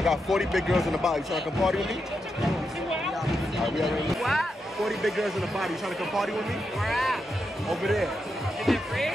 I got 40 big girls in the body. You trying to come party with me? All right, we already. What? 40 big girls in the body. You trying to come party with me? Where at? Over there. Is it free?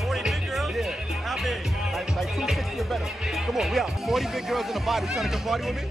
40 big girls? Yeah. How big? Like, like 260 or better. Come on, we out. 40 big girls in the body. You trying to come party with me?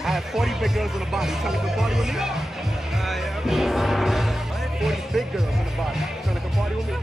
I have 40 big girls in the body. You trying to come party with me? Uh, 40 big girls in the body. You trying to come party with me?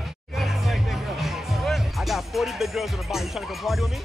I got 40 big girls in the body. You trying to come party with me?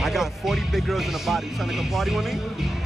I got 40 big girls in the body. You trying to come party with me?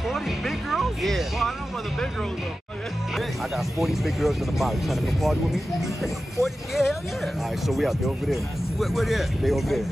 40 big girls? Yeah. Well, I don't know about the big girls though. I got 40 big girls in the body. You trying to come party with me? 40? Yeah, hell yeah. All right, so we out. They over there. Where, where they at? They over there.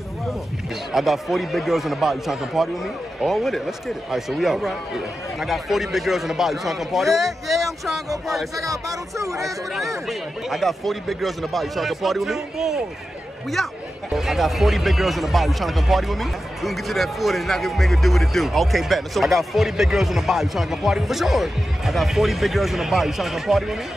I got 40 big girls in the body. You trying to come party with me? All with it. Let's get it. All right, so we out. All right. Yeah. I got 40 big girls in the body. You trying to come party Yeah, with me? yeah, I'm trying to go party. 'cause I got a bottle too. It is what it is. I got 40 big girls in the body. You trying to come party with me? Bulls. We out. I got 40 big girls in the body. You trying to come party with me? We gonna get to that 40 and not gonna make it do what it do. Okay, bet. So I got 40 big girls in the body. You trying to come party with me? For sure. I got 40 big girls in the body. You trying to come party with me?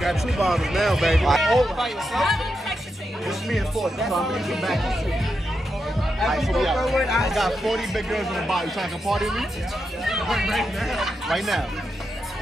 Got two bottles now, baby. All right, hold on. It's me and 40. So I'm gonna get back. All right, so we out. I got 40 big girls in the body. You trying to come party with me? Right now.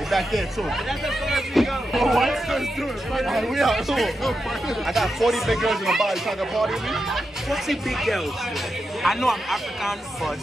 They back there too. Oh, what? Let's do it. All right, we out. So, I got 40 big girls in the body. You trying to party with me? 40 big girls. I know I'm African, but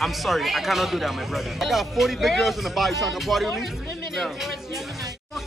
I'm sorry, I cannot do that, my brother. I got 40 big girls in the body. You trying to party with me? No.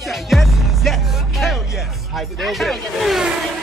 Yes, yes, hell yes. All right, they over there.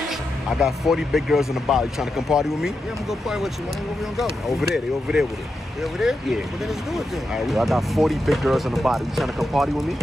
I got 40 big girls in the body. You trying to come party with me? Yeah, I'm gonna go party with you. Man. Where we gonna go? Over there. They over there with it. You over there? Yeah. Well, then let's do it then. All right, I got 40 big girls in the body. You trying to come party with me? No,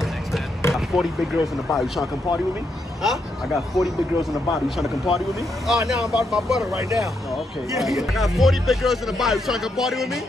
thanks, man. I got 40 big girls in the body. You trying to come party with me? Huh? I got 40 big girls in the body. You trying to come party with me? Oh, now I'm about my butter right now. Oh, okay. Yeah, I got 40 big girls in the body. You trying to come party with me?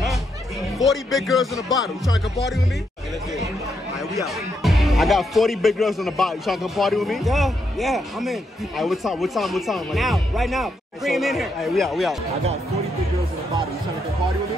Huh? 40 big girls in the body. You trying to come party with me? Let's do it. All right, we out. I got 40 big girls in the body. You trying to come party with me? Yeah, yeah, I'm in. All right, what time? What time? What time? Like, Now, right now. Bring him in here. All right, we out. We out. I got 40 big girls in the body. You trying to come party with me?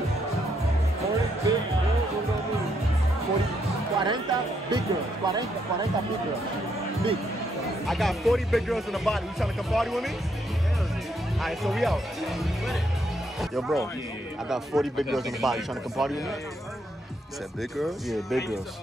40 big girls. 40, 40 big girls. 40, 40 big girls. Big. I got 40 big girls in the body. You trying to come party with me? All right, so we out. Yo, bro, I got 40 big girls in the body. You trying to come party with me? You said big girls? Yeah, big girls.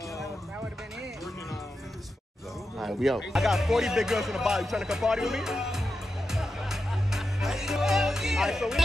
All right, we out. I got 40 big girls in the body. You trying to come party with me? All right, so we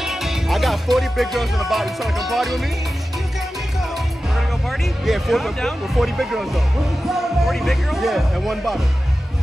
I got 40 big girls in the body. You trying to come party with me? We're gonna go party? Yeah, 40, I'm down. with 40 big girls though. 40 big girls? Yeah, and one bottle.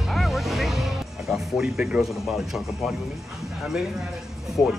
All right, works for me. I got 40 big girls in the body. You trying to come party with me? How many? 40.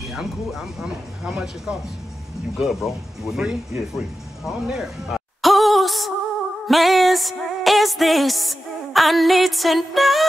Yeah, I'm cool. I'm, I'm, how much it costs? You good, bro? You with me? Yeah, free. Oh, I'm there. Whose man's is this? I need to know.